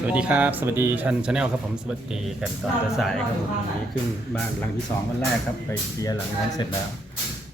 สวัสดีครับ สวัสดีชันชาแนลครับผมสวัสดีกันตอนจะสายครับผมวันนี้ขึ้นบ้านหลังที่สองวันแรกครับไปเคลียร์หลังนั้นเสร็จแล้ว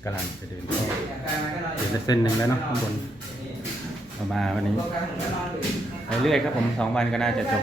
กำลังจะเดินเข้าเดินไปเส้นหนึ่งแล้วเนาะข้างบนเอามาวันนี้ไปเรื่อยครับผมสองวันก็น่าจะจบ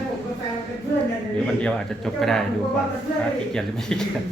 หรือวันเดียวอาจจะจบก็ได้ดูก่อนว่าขี้เกียจหรือไม่ขี้เกียจ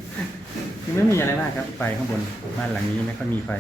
คือไม่มีอะไรมากครับไฟข้างบนบ้านหลังนี้ไม่ค่อยมีไฟ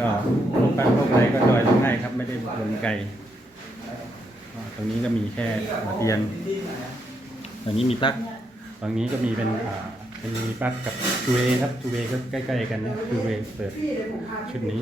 ก็บ้านพวกไรก็ดอยลงง่ายครับไม่ได้บนไกล ตรงนี้ก็มีแค่หัวเตียงตรงนี้มีปลั๊กตรงนี้ก็มีเป็นอ่าเป็นมีปลั๊กกับทูเวครับทูเวก็ใกล้ๆกันนะทูเวเปิดชุดนี้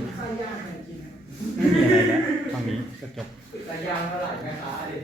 ไม่มีอะไรแล้วห้องนี้ก็จบระยางเท่าไหร่แม่ค้าดิ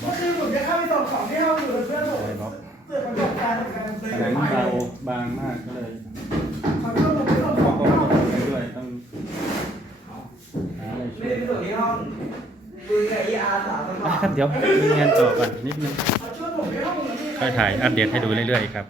เมื่อคืนผมจะเข้าไปส่งของที่ห้องอยู่เพื่อนผมอะไรบล็อกเกิดประสบการณ์กับการผนังเบาบางมากก็เลย คุยกับไอ้อาสาสมัอะครับเดี๋ยวมีงานต่อก่อนนิดนึงช่วยผมที่ห้องนี้ค่อยถ่ายอัปเดตให้ดูเรื่อยๆครับ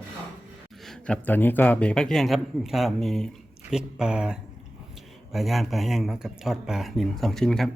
ครับตอนนี้ก็เบรกพักเที่ยงครับข้าวมีพริกปลาปลาย่างปลาแห้งเนาะกับทอดปลาหนึ่งสองชิ้นครับ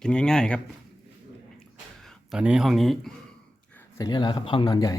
กินง่าย ๆครับ ตอนนี้ห้องนี้เสร็จเรียบร้อยครับห้องนอนใหญ่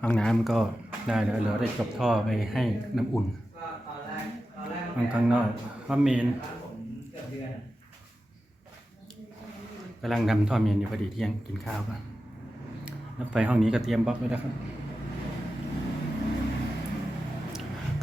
ห้องน้ำก็ได้แล้วเหลือได้จบท่อไปให้น้ำอุ่นตอนแรกตอนแรกห้องข้างนอกห้องเมนเกือบเดือน กำลังทำท่อเมนอยู่พอดีเที่ยงกินข้าวกันแล้วไฟห้องนี้ก็เตรียมบล็อกไว้แล้วครับ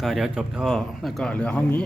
ก็เดี๋ยวจบท่อแล้วก็เหลือห้องนี้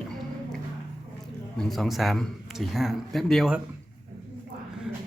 หนึ่งสองสามสี่ห้าแป๊บเดียวครับ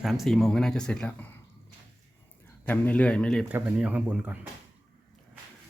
สามสี่โมงก็น่าจะเสร็จแล้วทำเรื่อยๆไม่รีบครับวันนี้เอาข้างบนก่อน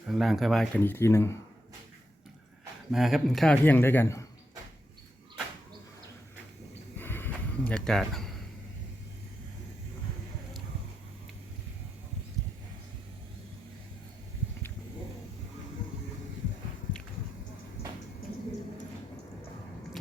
ข้างล่างค่อยว่ากันอีกทีหนึ่งมาครับข้าวเที่ยงด้วยกันบรรยากาศ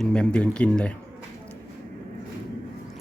กินแบมเดือนกินเลย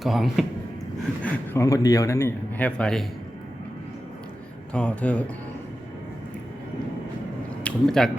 ของ ของคนเดียวนั่นนี่แค่ไฟท่อเธอขนมาจาก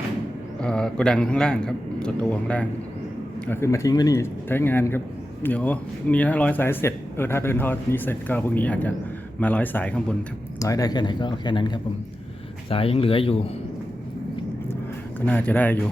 เอ่อโกดังข้างล่างครับตัวตัวข้างล่างาขึ้นมาทิ้งไว้นี่ใช้งานครับ เดี๋ยวนี้ถ้าร้อยสายเสร็จเออถ้าเดินทอดนี้เสร็จก็พรุ่งนี้อาจจะมาร้อยสายข้างบนครับ ร้อยได้แค่ไหนก็เอาแค่นั้นครับผมสายยังเหลืออยู่ ก็น่าจะได้อยู่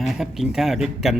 นะครับกินข้าวด้วยกัน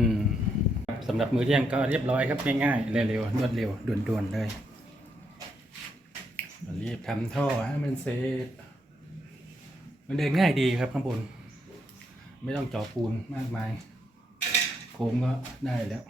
สำหรับมื้อเที่ยงก็เรียบร้อยครับง่ายๆเร็วๆรวดเร็วด่วนๆเลยรีบทำท่อให้มันเสร็จมันเดินง่ายดีครับข้างบน ไม่ต้องจาะปูนมากมาย โค้งก็ได้แล้ว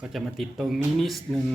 ก็จะมาติดตรงนี้นิดนึง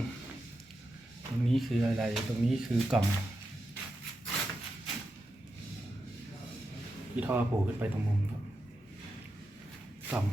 ตรงนี้คืออะไร ตรงนี้คือกล่องที่ท่อโผล่ขึ้นไปตรงมุมครับ กล่อง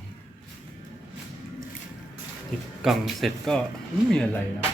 ติดกล่องเสร็จก็ไม่มีอะไรแล้ว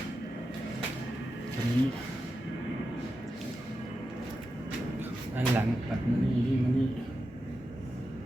ทีนี้ด้านหลังแบบนี้นี่มานี่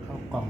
เข้ากล่อง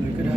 เลยก็ได้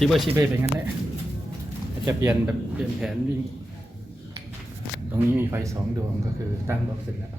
ชิบะชิเบะเป็นงั้นแหละอาจจะเปลี่ยนแบบเปลี่ยนแผนวิ่ง ตรงนี้มีไฟสองดวงก็คือตั้งบล็อกเสร็จแล้ว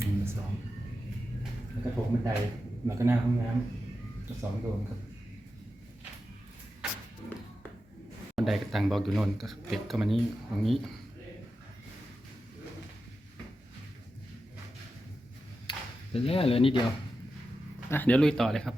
หนึ่งสองแล้วก็โถงบันไดแล้วก็หน้าห้องน้ำสองดวงครับบันไดก็ตั้งบล็อกอยู่โน่นก็ปิดก็มานี้ตรงนี้เป็นแย่เลยนิดเดียวอะเดี๋ยวลุยต่อเลยครับ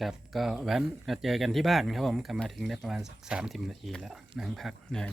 ครับก็แว้นมาเจอกันที่บ้านครับผมกลับมาถึงได้ประมาณสักสามสิบนาทีแล้วนั่งพักเหนื่อย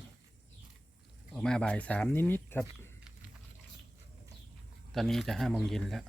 ออกมาบ่ายสามนิดๆครับ ตอนนี้จะห้าโมงเย็นแล้ว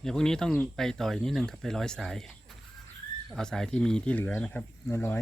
เดี๋ยวพรุ่งนี้ต้องไปต่อยนิดนึงครับไปร้อยสาย เอาสายที่มีที่เหลือนะครับน้อยร้อย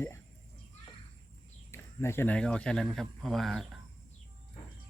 ได้แค่ไหนก็เอาแค่นั้นครับ เพราะว่า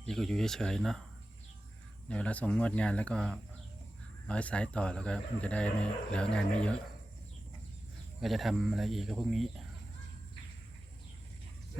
ดีกว่าอยู่เฉยๆเนาะเดี๋ยวเวลาส่งงวดงานแล้วก็ ร้อยสายต่อแล้วก็มันจะได้ไม่เหลืองานไม่เยอะ ก็จะทำอะไรอีกก็พวกนี้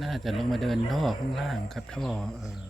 น่าจะลงมาเดินท่อข้างล่างครับท่อเออ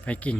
ไฟกิ่ง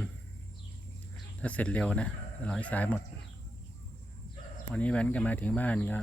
ถ้าเสร็จเร็วนะร้อยสายหมด วันนี้แว้นกันมาถึงบ้านก็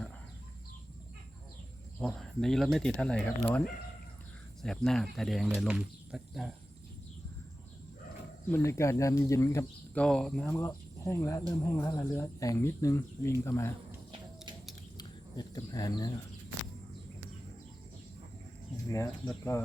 โอ้นี่รถไม่ติดเท่าไหร่ครับร้อนแสบหน้าตาแดงเลยลมพัดตาบรรยากาศยามเย็นครับ ก็น้ำก็ แห้งแล้วเริ่มแห้งแล้วละเรือแต่งนิดนึงวิ่งเข้ามาเด็ดกับหานเนี่ยแล้วแล้วก็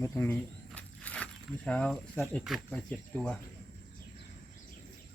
มื่อตรงนี้เมื่อเช้าซัดไอจุกไปเจ็ดตัว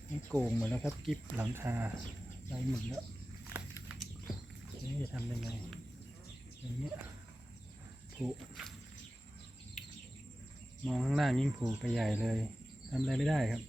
นี่โกงหมดแล้วครับกิบหลังคาไปหมดแล้วนี่จะทำยังไงอย่างเงี้ยผูกมองข้างล่างยิ่งผูกไปใหญ่เลยทำอะไรไม่ได้ครับ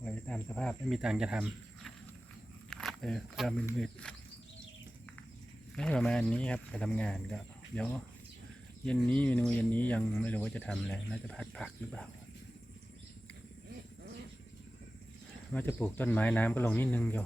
ปล่อยตามสภาพไม่มีตังค์จะทำเออก็มืดมืดๆไม่ประมาณนี้ครับจะทำงานก็เดี๋ยวเย็นนี้เมนูเย็นนี้ยังไม่รู้ว่าจะทำอะไรน่าจะพัดผักหรือเปล่าว่าจะปลูกต้นไม้น้ำก็ลงนิดนึงอยู่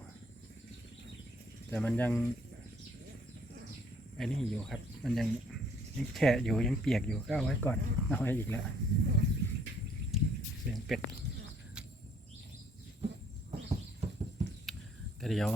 แต่มันยังไอ้นี่อยู่ครับ มันยังยังแฉะอยู่ยังเปียกอยู่ก็เอาไว้ก่อนเอาไว้อีกแล้วเสียงเป็ด ก็เดี๋ยว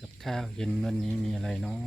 กับข้าวเย็นวันนี้มีอะไรเนาะ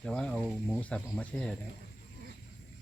แต่ว่าเอาหมูสับออกมาแช่แล้ว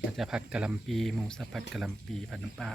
เราจะผัดกะหล่ำปีหมูสับผัดกะหล่ำปีผัดน้ำปลา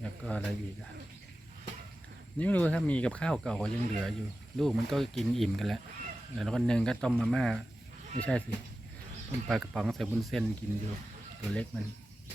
แล้วก็อะไรอีกอะนี่ไม่รู้ถ้ามีกับข้าวเก่าก็ยังเหลืออยู่ ลูกมันก็กินอิ่มกันแล้วแล้ววันหนึ่งก็ต้มมาม่าไม่ใช่สิต้มปลากระป๋องใส่บุญเส้นกินอยู่ตัวเล็กมัน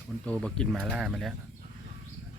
คนโตบอกกินหมาล่ามาแล้ว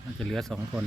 มันจะเหลือสองคน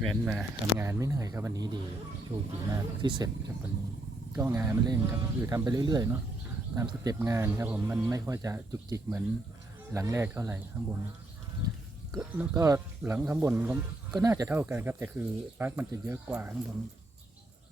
แว้นมาทำงานไม่เหนื่อยครับวันนี้ดีโชคดีมากที่เสร็จครับวันนี้ก็งานมันเล่นครับคือทำไปเรื่อยๆเนาะตามสเต็ปงานครับผมมันไม่ค่อยจะจุกจิกเหมือนหลังแรกเท่าไหร่ข้างบนก็แล้วก็หลังข้างบนก็ก็น่าจะเท่ากันครับ แต่คือปลั๊กมันจะเยอะกว่าข้างบน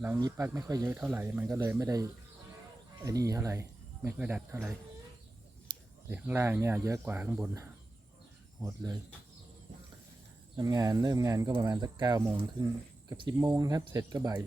หลังนี้ปลั๊กไม่ค่อยเยอะเท่าไหร่ มันก็เลยไม่ได้ไอ้นี่เท่าไหร่ ไม่ค่อยดัดเท่าไหร่แต่ข้างล่างเนี่ยเยอะกว่าข้างบนโหดเลย ทำงานเริ่มงานก็ประมาณสักเก้าโมงครึ่งกับสิบโมงครับ เสร็จก็บ่าย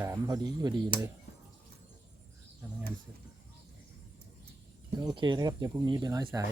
สามพอดีพอดีเลยทำงานเสร็จก็โอเคนะครับเดี๋ยวพรุ่งนี้ไปร้อยสาย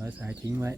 ร้อยสายทิ้งไว้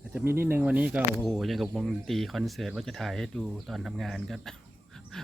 อาจจะมีนิดนึงวันนี้ก็โอ้โหยังกับวงดนตรีคอนเสิร์ตว่าจะถ่ายให้ดูตอนทำงานก็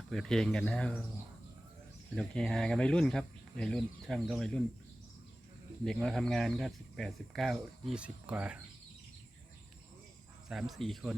เปิดเพลงกันนะสนุกเฮฮากันวัยรุ่นครับวัยรุ่นช่างก็วัยรุ่น เด็กมาทำงานก็สิบแปดสิบเก้ายี่สิบกว่า สามสี่คน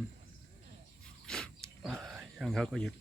อ้าวช่างเขาก็หยุด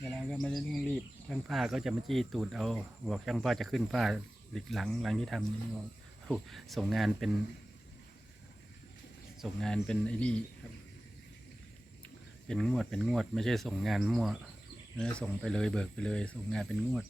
เวลาก็ไม่ได้เร่งรีบ ช่างผ้าก็จะมาจี้ตูดเอาบอกช่างผ้าจะขึ้นผ้าหลังหลังที่ทำนี่บอกโอ้ส่งงานเป็น ส่งงานเป็นไอ้นี่ครับเป็นงวดเป็นงวด ไม่ใช่ส่งงานมั่วไม่ได้ส่งไปเลยเบิกไปเลย ส่งงานเป็นงวด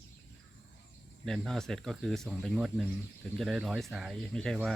เดินท่อเสร็จก็คือส่งไปงวดหนึ่งถึงจะได้ร้อยสาย ไม่ใช่ว่า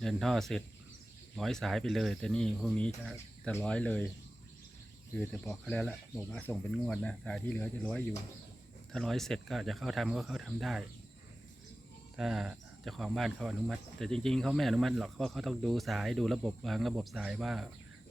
เดินท่อเสร็จ ร้อยสายไปเลย แต่นี่พวกนี้จะจะร้อยเลย คือจะบอกเขาแล้วละบอกว่าส่งเป็นงวดนะสายที่เหลือจะร้อยอยู่ ถ้าร้อยเสร็จก็จะเข้าทำก็เข้าทำได้ ถ้าจ้าของบ้านเขาอนุมัติ แต่จริง ๆเขาไม่อนุมัติหรอกเพราะเขาต้องดูสายดูระบบวางระบบสายว่า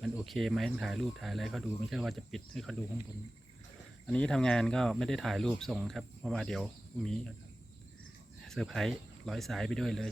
มันโอเคไหมถ่ายรูปถ่ายอะไรเขาดูไม่ใช่ว่าจะปิดให้เขาดูข้างบนอันนี้ทำงานก็ไม่ได้ถ่ายรูปส่งครับเพราะว่าเดี๋ยวพรุ่งนี้เซอร์ไพรส์ร้อยสายไปด้วยเลย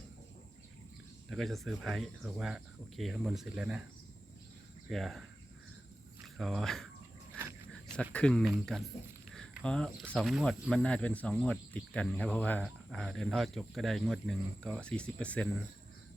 แล้วก็จะเซอร์ไพรส์บอกว่าโอเคข้างบนเสร็จแล้วนะเผื่อขอสักครึ่งหนึ่งกัน เพราะสองงวดมันน่าจะเป็นสองงวดติดกันครับ เพราะว่าอ่าเดินทอดจบก็ได้งวดหนึ่งก็สี่สิบเปอร์เซ็นต์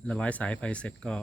ล้วร้อยสายไฟเสร็จก็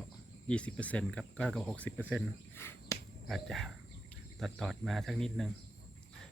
ยี่สิบเปอร์เซ็นต์ครับก็กับหกสิบเปอร์เซ็นต์อาจจะตัดตอดมาสักนิดนึง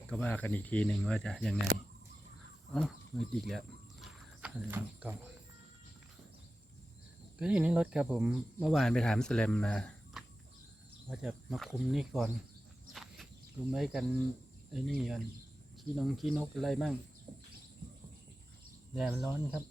ก็ว่ากันอีกทีหนึ่งว่าจะยังไงอ๋อมืดอีกแล้วอะไร ก็อย่างนี้รถครับผมเมื่อวานไปถามสแลมมาว่าจะมาคุมนี่ก่อนคุมไว้กันไอ้นี่กันขี้นงขี้นกอะไรบ้างแดดมันร้อนครับ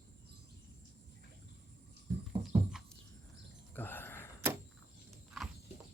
ก็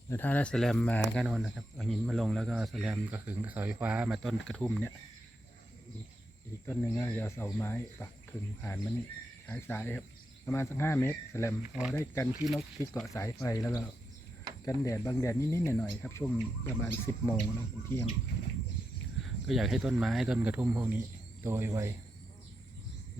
เดี๋ยวถ้าได้สแลมมาก็นอนนะครับเอาหินมาลงแล้วก็สแลมก็ขึงสาไฟฟ้ามาต้นกระทุ่มเนี่ยอีกต้นหนึ่งก็จะเอาเสาไม้ปักขึงผ่านมันนี่สายสายครับ ประมาณสักห้าเมตรสแลมพอได้กันที่นกที่เกาะสายไฟแล้วก็กันแดดบางแดดนิดๆหน่อยๆครับ ช่วงประมาณสิบโมงนะเที่ยง ก็อยากให้ต้นไม้ต้นกระทุ่มพวกนี้โตไว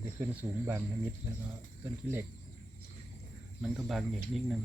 จะขึ้นสูงบางนิดแล้วก็ต้นขี้เหล็ก มันก็บังอยู่นิดนึง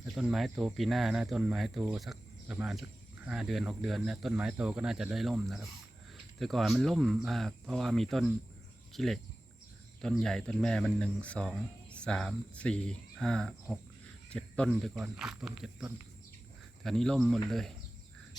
แล้วต้นไม้โตปีหน้านะต้นไม้โตสักประมาณสักห้าเดือนหกเดือนนะต้นไม้โตก็น่าจะได้ร่มนะครับ แต่ก่อนมันร่มมากเพราะว่ามีต้นขี้เหล็ก ต้นใหญ่ต้นแม่มันหนึ่งสองสามสี่ห้าหกเจ็ดต้นแต่ก่อนหกต้นเจ็ดต้นแต่อันนี้ร่มหมดเลย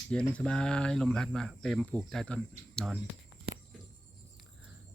เย็นสบายลมพัดมาเปรมผูกใต้ต้นนอน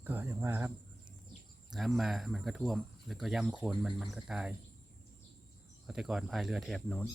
ก็อย่างว่าครับ น้ำมามันก็ท่วม แล้วก็ย่ำโคลนมันมันก็ตายเพราะแต่ก่อนพายเรือแถบนู้น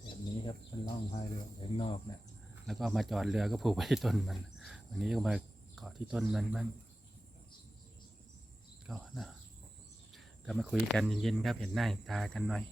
แถบนี้ครับมันล่องพายเรือข้างนอกเนี่ยแล้วก็มาจอดเรือก็ผูกไว้ที่ต้นมัน วันนี้ก็มาเกาะที่ต้นมันบ้าง ก็นะก็มาคุยกันเย็นๆครับเห็นหน้าตากันหน่อย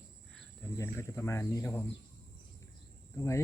ตอนเย็นก็จะประมาณนี้ครับผมก็ไว้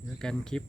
เจอกันคลิป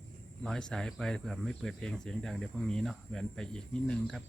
ร้อยสายไปเผื่อไม่เปิดเพลงเสียงดังเดี๋ยวพรุ่งนี้เนาะแหวนไปอีกนิดนึงครับ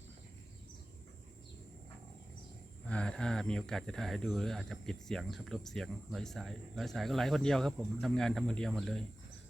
ถ้ามีโอกาสจะถ่ายดูหรืออาจจะปิดเสียงครับลบเสียงร้อยสายร้อยสายก็ไลฟ์คนเดียวครับ ผมทำงานทำคนเดียวหมดเลย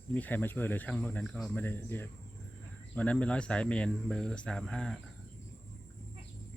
ไม่มีใครมาช่วยเลยช่างพวกนั้นก็ไม่ได้เรียกวันนั้นเป็นร้อยสายเมนเบอร์สามห้า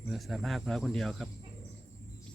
เบอร์สามห้าร้อยคนเดียวครับ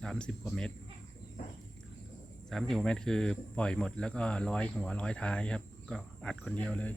สามสิบกว่าเมตรสามสิบกว่าเมตรคือปล่อยหมดแล้วก็ร้อยหัวร้อยท้ายครับ ก็อัดคนเดียวเลย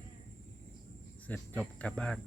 เสร็จจบกลับบ้าน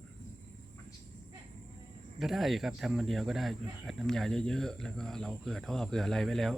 ก็ได้ครับทำคนเดียวก็ได้อัดน้ำยาเยอะๆแล้วก็เราเผื่อท่อเผื่ออะไรไว้แล้ว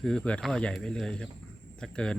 คือเผื่อท่อใหญ่ไว้เลยครับ ถ้าเกิน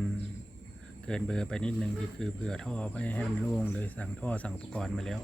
เกินเบอร์ไปนิดนึงคือคือเผื่อท่อไม่ให้มันโล่งเลยสั่งท่อสั่งอุปกรณ์มาแล้ว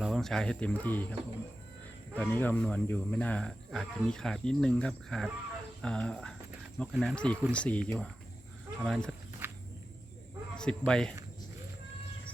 เราต้องใช้ให้เต็มที่ครับผม ตอนนี้ก็คำนวณอยู่ไม่น่าอาจจะมีขาดนิดนึงครับขาดอ่านกน้ำสี่คูณสี่อยู่ ประมาณสักสิบใบ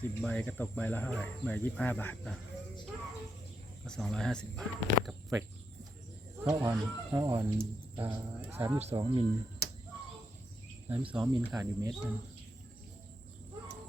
สิบใบก็ตกใบละเท่าไหร่ใบยี่สิบห้าบาทก็สองร้อยห้าสิบบาทกับเฟกข้ออ่อนข้ออ่อนสามสิบสองมิลสามสิบสองมิลขาดอยู่เมตรนึง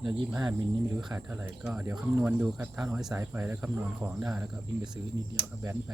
แล้วยี่ห้ามิลนี่ไม่รู้ขาดเท่าไหร่ก็เดี๋ยวคำนวณดูครับถ้าร้อยสายไฟแล้วคำนวณของได้แล้วก็วิ่งไปซื้อนิดเดียวครับแบนไป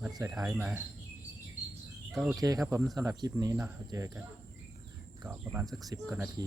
วัดสายท้ายมา ก็โอเคครับผมสำหรับคลิปนี้เนาะเจอกัน ก็ประมาณสักสิบกว่านาที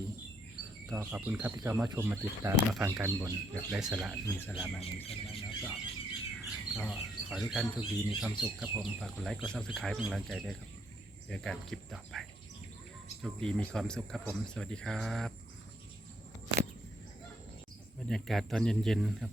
ก็ขอบคุณครับที่เข้ามาชมมาติดตามมาฟังการบ่นแบบไร้สาระมีสาระมากมีสาระนะก็ก็ขอให้ทุกท่านโชคดีมีความสุขครับผมฝากกดไลค์กดซับสไครป์เป็นกำลังใจด้วยครับเจอกันคลิปต่อไปโชคดีมีความสุขครับผม สวัสดีครับ ยากาศตอนเย็นๆครับ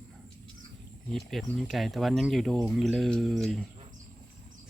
มีเป็ดมีไก่ตะวันยังอยู่โด่งอยู่เลย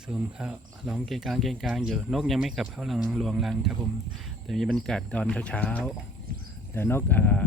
ซูมเข้าร้องเกงกลางเกงกลางอยู่นกยังไม่กลับเข้ารังรวงรังครับผม แต่มีบรรยากาศตอนเช้าๆแต่นกอ่า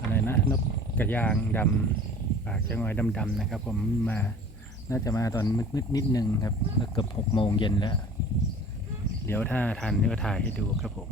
อะไรนะนกกระยางดำปากจะงอยดำๆนะครับ ผมมาน่าจะมาตอนมืดๆนิดนึงครับเกือบหกโมงเย็นแล้ว เดี๋ยวถ้าทันก็ถ่ายให้ดูครับผม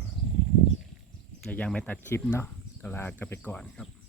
แต่ยังไม่ตัดคลิปเนาะ ก็ลากันไปก่อนครับ